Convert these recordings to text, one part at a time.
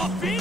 You're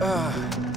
Ah.